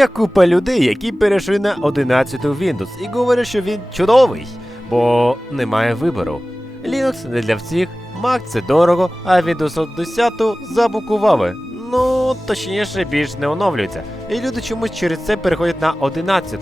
Є купа людей, які перейшли на 11 Windows і говорять, що він чудовий, бо немає вибору. Linux не для всіх, Mac це дорого, а Windows 10 заблокували. Ну, точніше, більш не оновлюється. І люди чомусь через це переходять на 11.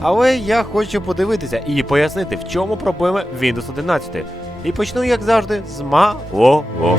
Але я хочу подивитися і пояснити, в чому проблема Windows 11. І почну, як завжди, з малого.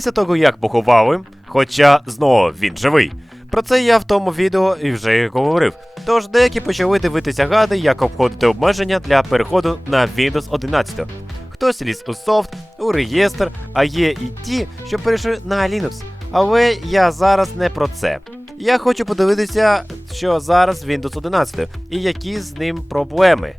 Після того, як поховали, хоча знову він живий. Про це я в тому відео і вже говорив. Тож деякі почали дивитися гади, як обходити обмеження для переходу на Windows 11. Хтось ліз у софт, у реєстр, а є і ті, що перейшли на Linux. Але я зараз не про це. Я хочу подивитися, що зараз Windows 11 і які з ним проблеми.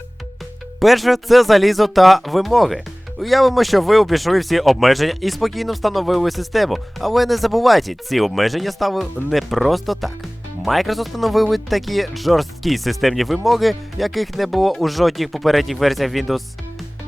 Перше це залізо та вимоги. Уявимо, що ви обійшли всі обмеження і спокійно встановили систему, але не забувайте, ці обмеження ставили не просто так. Microsoft встановили такі жорсткі системні вимоги, яких не було у жодних попередніх версіях Windows.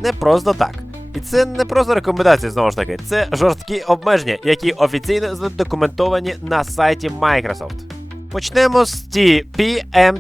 Не просто так. І це не просто рекомендації, знову ж таки, це жорсткі обмеження, які офіційно задокументовані на сайті Microsoft. Почнемо з TPM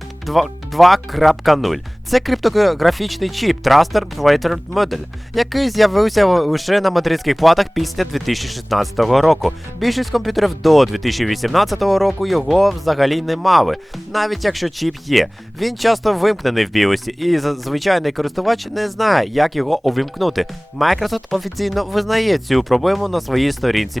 2.0. Це криптографічний чіп Truster Platter Model, який з'явився лише на мадридських платах після 2016 року. Більшість комп'ютерів до 2018 року його взагалі не мали, навіть якщо чіп є. Він часто вимкнений в біосі, і звичайний користувач не знає, як його увімкнути. Microsoft офіційно визнає цю проблему на своїй сторінці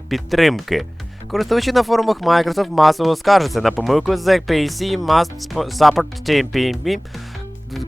підтримки. Користувачі на форумах Microsoft масово скаржаться на помилку ZPC must support TMP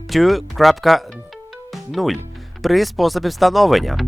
2.0 при способі встановлення.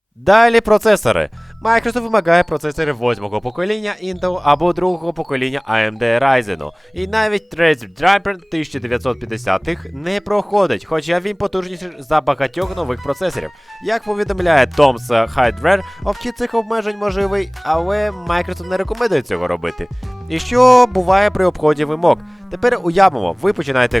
Далі процесори. Microsoft вимагає процесори 8-го покоління Intel або 2-го покоління AMD Ryzen. І навіть Threadripper 1950-х не проходить, хоча він потужніший за багатьох нових процесорів. Як повідомляє Tom's Hardware, обхід цих обмежень можливий, але Microsoft не рекомендує цього робити. І що буває при обході вимог? Тепер уявимо, ви починаєте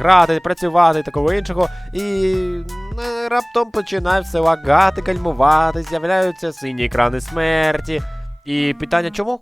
грати, працювати такого іншого, і е, раптом починає все лагати, кальмувати, з'являються сині екрани смерті. І питання чому?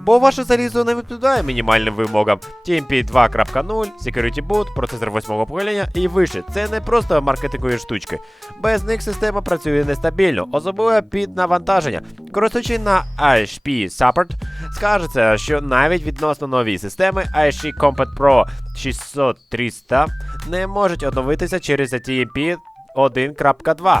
Бо ваше залізо не відповідає мінімальним вимогам TMP 2.0, Security Boot, процесор 8 покоління і вище. Це не просто маркетингові штучки. Без них система працює нестабільно, особливо під навантаження. Користуючи на HP Support, скажеться, що навіть відносно нові системи HP Compact Pro 600-300 не можуть оновитися через TMP 1.2.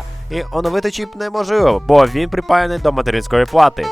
І оновити чіп неможливо, бо він припаяний до материнської плати.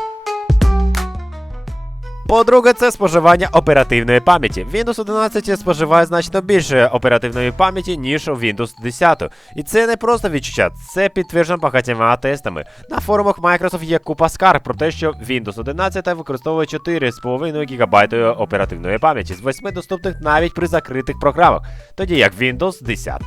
По-друге, це споживання оперативної пам'яті. Windows 11 споживає значно більше оперативної пам'яті, ніж у Windows 10. І це не просто відчуття, це підтверджено багатьма тестами. На форумах Microsoft є купа скарг про те, що Windows 11 використовує 4,5 ГБ оперативної пам'яті з 8 доступних навіть при закритих програмах. Тоді як Windows 10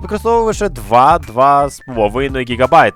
використовує лише 2-2,5 ГБ.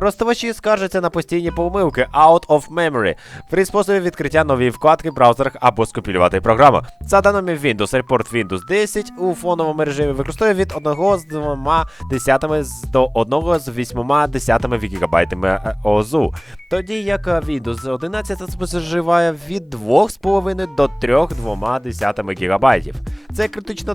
Користувачі скаржаться на постійні помилки out of memory при способі відкриття нової вкладки в браузерах або скопіювати програму. За даними Windows Report Windows 10 у фоновому режимі використовує від 1 з 2 десятими до 1 з 8 десятими гігабайтами ОЗУ. Тоді як Windows 11 споживає від 2,5 до 3,2 десятими гігабайтів. Це критично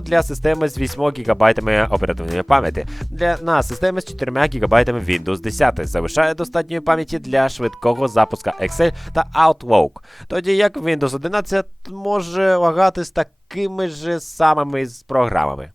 для системи з 8 гігабайтами оперативної пам'яті. Для на системи з 4 гігабайтами Windows 10 залишає достатньої пам'яті для швидкого запуска Excel та Outlook. Тоді як Windows 11 може лагати з такими ж самими програмами.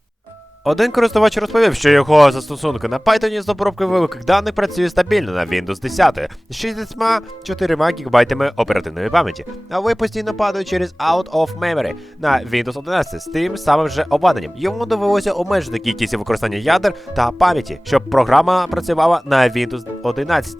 Один користувач розповів, що його застосунки на Python з обробкою великих даних працює стабільно на Windows 10 з 64 ГБ оперативної пам'яті, але постійно падає через Out of Memory на Windows 11 з тим самим же обладнанням. Йому довелося обмежити кількість використання ядер та пам'яті, щоб програма працювала на Windows 11.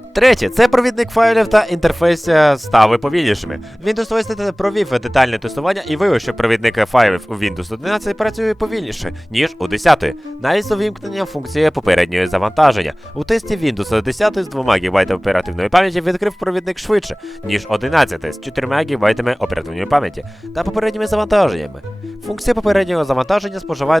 Третє, це провідник файлів та інтерфейс стали повільнішими. Windows 11 провів детальне тестування і виявив, що провідник файлів у Windows 11 працює повільніше, ніж у 10. Навіть з увімкненням функції попереднього завантаження. У тесті Windows 10 з 2 ГБ оперативної пам'яті відкрив провідник швидше, ніж 11 з 4 ГБ оперативної пам'яті та попередніми завантаженнями. Функція попереднього завантаження споживає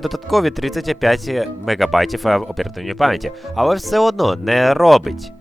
додаткові 35 МБ оперативної пам'яті, але все одно не робить.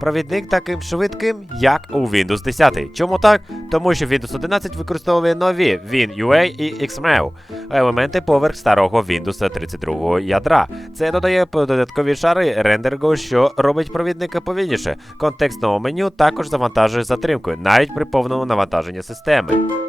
Провідник таким швидким, як у Windows 10. Чому так? Тому що Windows 11 використовує нові WinUA і XML, елементи поверх старого Windows 32 ядра. Це додає додаткові шари рендерингу, що робить провідника повільніше. Контекстного меню також завантажує затримку, навіть при повному навантаженні системи.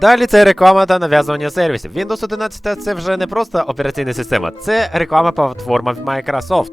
Далі це реклама та нав'язування сервісів. Windows 11 це вже не просто операційна система, це реклама платформа Microsoft.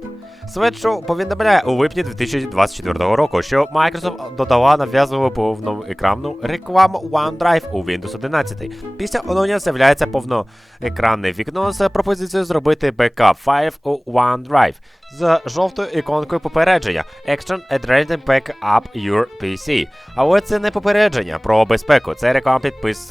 Sweatshow повідомляє у липні 2024 року, що Microsoft додала нав'язливу повноекранну рекламу OneDrive у Windows 11. Після оновлення з'являється повноекранне вікно з пропозицією зробити бекап файлів у OneDrive з жовтою іконкою попередження Action Addressing Backup Your PC. Але це не попередження про безпеку, це реклама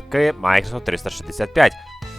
підписки Microsoft 365.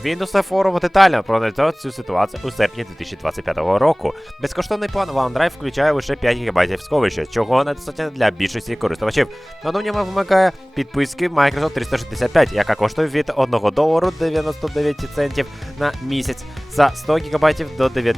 Windows форум детально проаналізував цю ситуацію у серпні 2025 року. Безкоштовний план OneDrive включає лише 5 ГБ сховища, чого недостатньо для більшості користувачів. Оновлення вимагає підписки Microsoft 365, яка коштує від 1 долару 99 центів на місяць за 100 ГБ до 9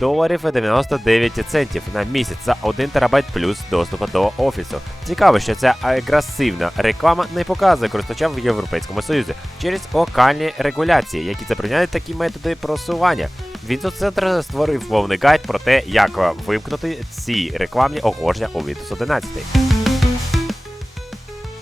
доларів 99 центів на місяць за 1 терабайт плюс доступу до офісу. Цікаво, що ця агресивна реклама не показує користувачам в Європейському Союзі через локальні регуляції, які забороняють такі методи просування. Windows Center створив повний гайд про те, як вимкнути ці рекламні оголошення у Windows 11.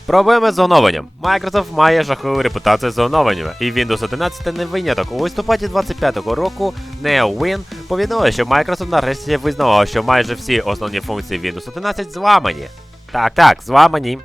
Проблеми з оновленням. Microsoft має жахливу репутацію з оновленнями, і Windows 11 не виняток. У листопаді 25-го року NeoWin повідомили, що Microsoft нарешті визнала, що майже всі основні функції Windows 11 зламані. Так, так, зламані.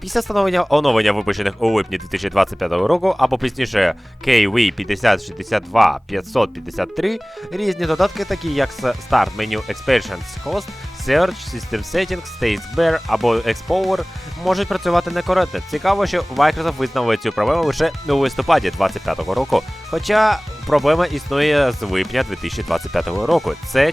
Після встановлення оновлення, випущених у липні 2025 року, або пізніше KV 5062 553, різні додатки, такі як Start Menu Expansions Host, Search, System Settings, States Bear або Explorer, можуть працювати некоректно. Цікаво, що Microsoft визнали цю проблему лише у листопаді 2025 року. Хоча проблема існує з липня 2025 року. Це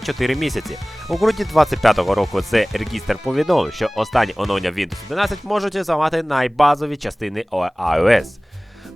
4 місяці. У грудні 2025 року The Register повідомив, що останні оновлення Windows 11 можуть зламати найбазові частини iOS.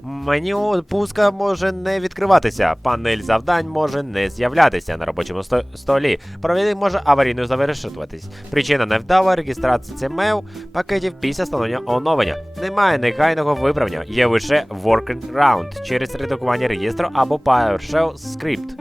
Меню пуска може не відкриватися, панель завдань може не з'являтися на робочому сто столі. Провідник може аварійно завершуватись. Причина невдала реєстрації CML пакетів після встановлення оновлення. Немає негайного виправлення, є лише workaround через редагування реєстру або PowerShell скрипт.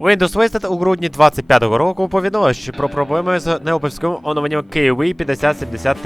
Windows Wasted у грудні 25-го року повідомив що про проблеми з необов'язковим оновленням KV 570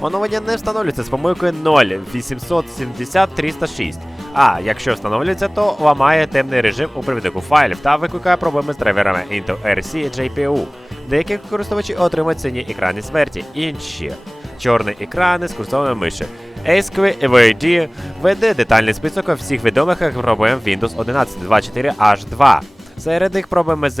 Оновлення не встановлюється з помилкою 0.870.306. А якщо встановлюється, то ламає темний режим у привіднику файлів та викликає проблеми з драйверами Intel RC GPU. Деякі користувачі отримують сині екрани смерті, інші чорні екрани з курсовою миші. ASCII веде детальний список всіх відомих проблем Windows 11 24H2. Серед них проблеми з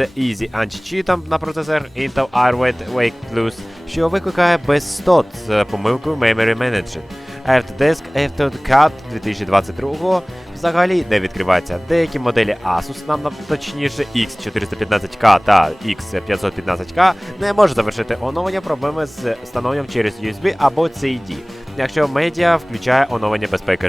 Easy Anti-Cheat на процесор Intel Arrowhead Wake Plus, що викликає безстот з помилкою Memory Management. Autodesk AutoCAD 2022 взагалі не відкривається. Деякі моделі Asus, нам точніше X415K та X515K, не можуть завершити оновлення проблеми з встановленням через USB або CD. Якщо медіа включає оновлення безпеки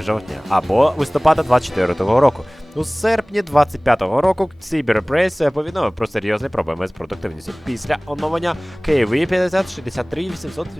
жовтня або листопада 2024 року. У серпні 25-го року Cyberpress повідомив про серйозні проблеми з продуктивністю після оновлення KV 5063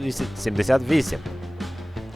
878.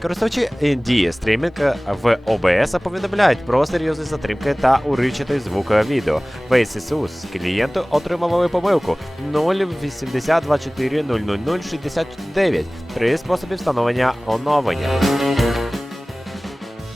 Користувачі ND стрімінг в OBS повідомляють про серйозні затримки та уривчатий звук відео. З клієнту отримували помилку 082400069. Три способи встановлення оновлення.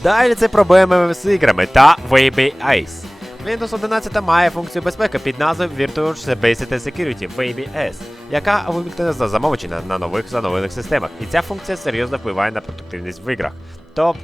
Далі це проблеми з іграми та VBS. Windows 11 має функцію безпеки під назвою Virtual Based Security VBS, яка вимкнена за замовчення на нових встановлених системах, і ця функція серйозно впливає на продуктивність в іграх. Топ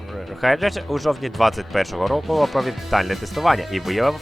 Hedge у жовтні 2021 року провів детальне тестування і виявив,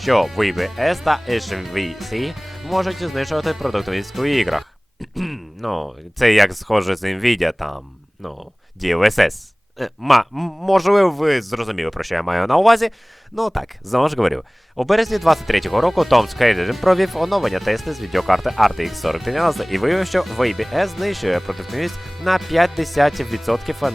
що VBS та HVC можуть знижувати продуктивність у іграх. ну, це як схоже з Nvidia там, ну, DLSS. Ма, можливо, ви зрозуміли, про що я маю на увазі. Ну так, знову ж говорю. У березні 23-го року Том Скейден провів оновлення тести з відеокарти RTX 4090 і виявив, що VBS знищує продуктивність на 50%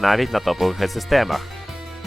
навіть на топових системах.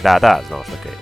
Да-да, знову ж таки,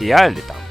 ідеалі там.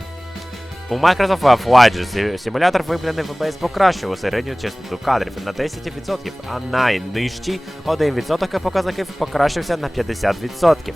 У Microsoft Flight симулятор вимкнений VBS покращував середню частоту кадрів на 10%, а найнижчий 1% показників покращився на 50%.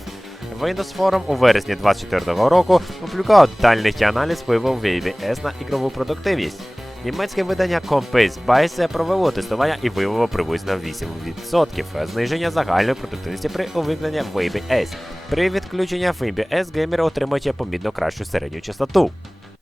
Windows Forum у вересні 2024 року опублікував детальний аналіз впливу VBS на ігрову продуктивність. Німецьке видання Compass Bice провело тестування і виявило приблизно 8% зниження загальної продуктивності при увімкненні VBS. При відключенні VBS геймери отримують помітно кращу середню частоту.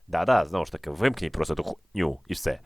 Да-да, знову ж таки, вимкніть просто ту хуйню і все.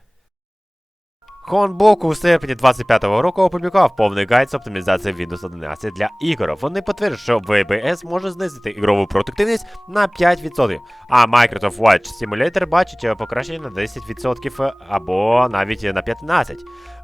Хонбок у серпні 25-го року опублікував повний гайд з оптимізації Windows 11 для ігор. Вони підтверджують, що VBS може знизити ігрову продуктивність на 5%, а Microsoft Watch Simulator бачить покращення на 10% або навіть на 15%.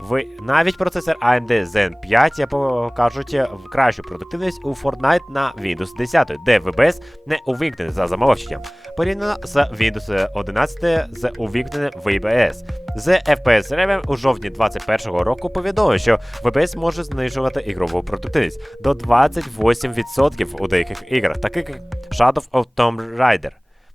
Ви навіть процесор AMD Zen 5 покажуть кращу продуктивність у Fortnite на Windows 10, де VBS не увімкнений за замовченням, порівняно з Windows 11 з увімкненим VBS. The FPS Raven у жовтні 2021 року повідомив, що VBS може знижувати ігрову продуктивність до 28% у деяких іграх, таких як Shadow of Tomb Raider.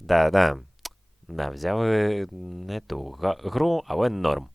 Да-да. Да, взяли не ту гру, але норм.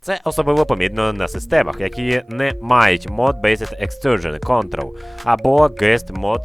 Це особливо помітно на системах, які не мають Mod Based Extrusion Control або Guest Mod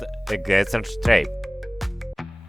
Guest Trape.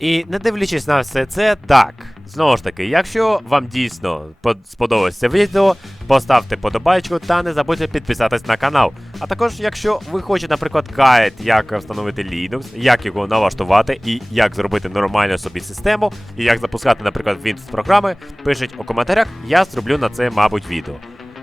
І не дивлячись на все це, так. Знову ж таки, якщо вам дійсно под- сподобалось це відео, поставте подобайку та не забудьте підписатись на канал. А також, якщо ви хочете, наприклад, гайд, як встановити Linux, як його налаштувати і як зробити нормальну собі систему, і як запускати, наприклад, Windows програми, пишіть у коментарях, я зроблю на це, мабуть, відео.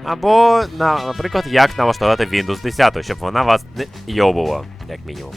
Або, на, наприклад, як налаштувати Windows 10, щоб вона вас не йобувала, як мінімум.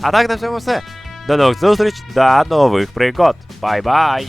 А так на цьому все. До нових зустріч, до нових пригод. Бай-бай!